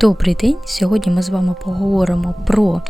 Добрий день! Сьогодні ми з вами поговоримо про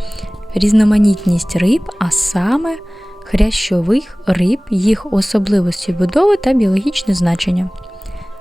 різноманітність риб, а саме хрящових риб, їх особливості будови та біологічне значення.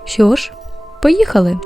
Що ж, поїхали!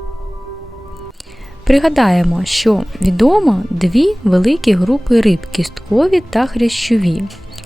Пригадаємо, що відомо дві великі групи риб кісткові та хрящові.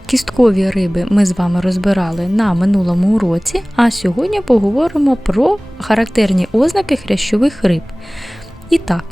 Кісткові риби ми з вами розбирали на минулому уроці, а сьогодні поговоримо про характерні ознаки хрящових риб. І так,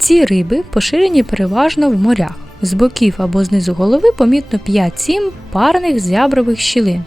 ці риби поширені переважно в морях. З боків або знизу голови помітно 5-7 парних зябрових щілин.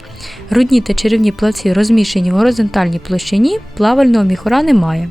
Грудні та черевні плавці розміщені в горизонтальній площині, плавального міхура немає.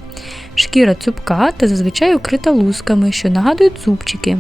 Шкіра цупка та зазвичай укрита лусками, що нагадують зубчики.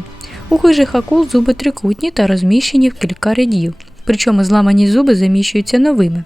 У хижих акул зуби трикутні та розміщені в кілька рядів, причому зламані зуби заміщуються новими.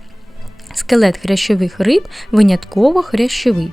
Скелет хрящових риб винятково хрящовий.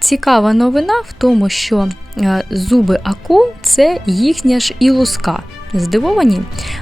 Цікава новина в тому, що е, зуби акул це їхня ж і луска. Здивовані?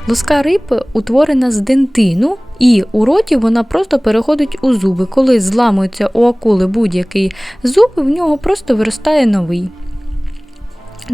Луска риб утворена з дентину, і у роті вона просто переходить у зуби. Коли зламується у акули будь-який зуб, в нього просто виростає новий.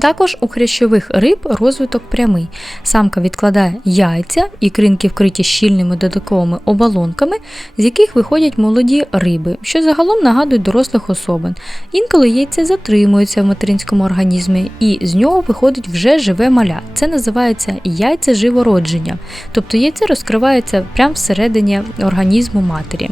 Також у хрящових риб розвиток прямий. Самка відкладає яйця, ікринки вкриті щільними додатковими оболонками, з яких виходять молоді риби, що загалом нагадують дорослих особин. Інколи яйця затримуються в материнському організмі, і з нього виходить вже живе маля. Це називається яйце живородження, тобто яйце розкривається прямо всередині організму матері.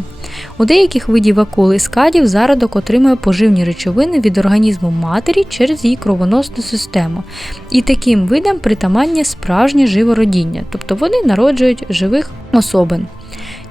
У деяких видів акул і скадів зародок отримує поживні речовини від організму матері через її кровоносну систему. І таким видам притаманне справжнє живородіння, тобто вони народжують живих особин.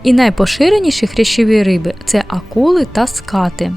І найпоширеніші хрящові риби це акули та скати.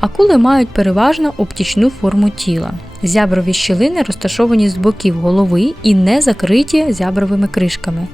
Акули мають переважно оптічну форму тіла. Зяброві щілини розташовані з боків голови і не закриті зябровими кришками.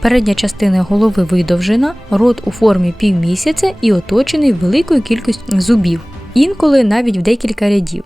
Передня частина голови видовжена, рот у формі півмісяця і оточений великою кількістю зубів, інколи навіть в декілька рядів.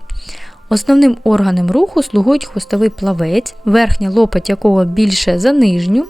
Основним органом руху слугують хвостовий плавець, верхня лопать якого більше за нижню,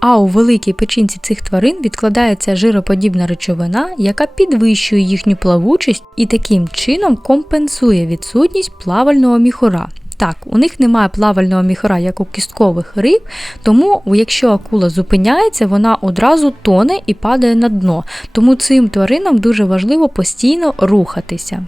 а у великій печінці цих тварин відкладається жироподібна речовина, яка підвищує їхню плавучість і таким чином компенсує відсутність плавального міхура. Так, у них немає плавального міхура, як у кісткових риб, тому якщо акула зупиняється, вона одразу тоне і падає на дно. Тому цим тваринам дуже важливо постійно рухатися.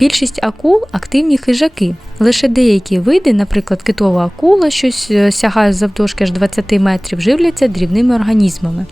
Більшість акул активні хижаки. Лише деякі види, наприклад, китова акула, що сягає завдовжки аж 20 метрів, живляться дрібними організмами.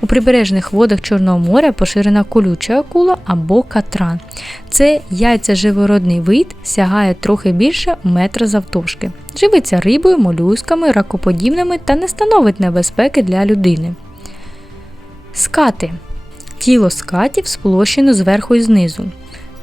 У прибережних водах Чорного моря поширена колюча акула або катран. Це яйцеживородний вид, сягає трохи більше метра завдовжки. Живиться рибою, молюсками, ракоподібними та не становить небезпеки для людини. Скати. Тіло скатів сполощено зверху і знизу.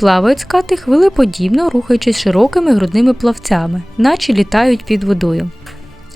Плавають скати хвилеподібно, рухаючись широкими грудними плавцями, наче літають під водою.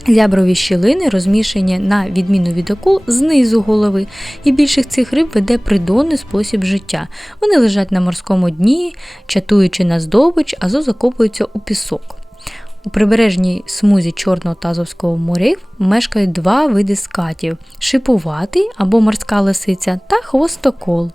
Зяброві щілини розміщені на відміну від акул знизу голови, і більших цих риб веде придонний спосіб життя. Вони лежать на морському дні, чатуючи на здобич, азо закопуються у пісок. У прибережній смузі Чорного та Азовського морів мешкають два види скатів шипуватий або морська лисиця та хвостокол.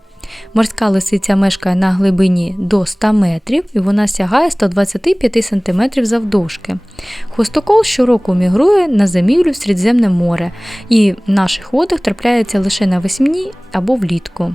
Морська лисиця мешкає на глибині до 100 метрів і вона сягає 125 см завдовжки. Хвостокол щороку мігрує на зимівлю в Середземне море і в наших водах трапляється лише навесні або влітку.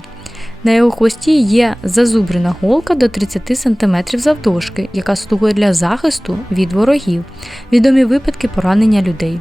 На його хвості є зазубрена голка до 30 см завдовжки, яка слугує для захисту від ворогів, відомі випадки поранення людей.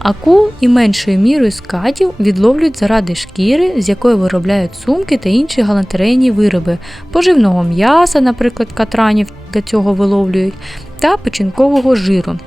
Акул і меншою мірою скатів відловлюють заради шкіри, з якої виробляють сумки та інші галантерейні вироби, поживного м'яса, наприклад, катранів для цього виловлюють, та печінкового жиру.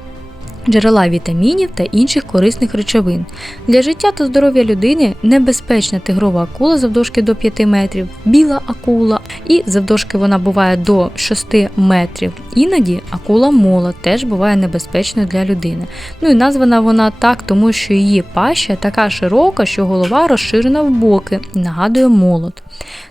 Джерела вітамінів та інших корисних речовин. Для життя та здоров'я людини небезпечна тигрова акула завдовжки до 5 метрів, біла акула, і завдовжки вона буває до 6 метрів. Іноді акула мола теж буває небезпечною для людини. Ну і названа вона так, тому що її паща така широка, що голова розширена в боки нагадує молот.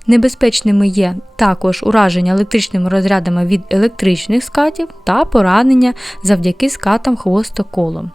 Небезпечними є також ураження електричними розрядами від електричних скатів та поранення завдяки скатам хвостоколом.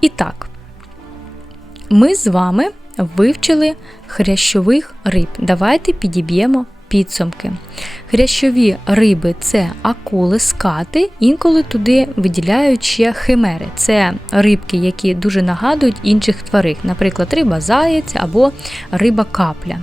І так, ми з вами вивчили хрящових риб. Давайте підіб'ємо підсумки. Хрящові риби це акули, скати, інколи туди виділяють ще химери. Це рибки, які дуже нагадують інших тварин, наприклад, риба заєць або риба капля.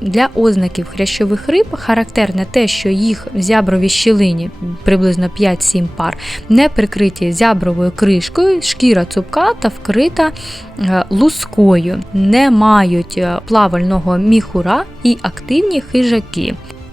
Для ознаків хрящових риб характерне те, що їх в зябровій щілині приблизно 5-7 пар не прикриті зябровою кришкою, шкіра цупка та вкрита е, лускою, не мають е, плавального міхура і активні хижаки.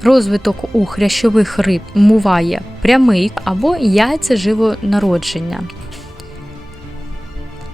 Розвиток у хрящових риб буває прямий або яйця живонародження.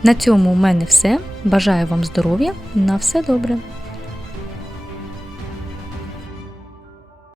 На цьому у мене все. Бажаю вам здоров'я. На все добре.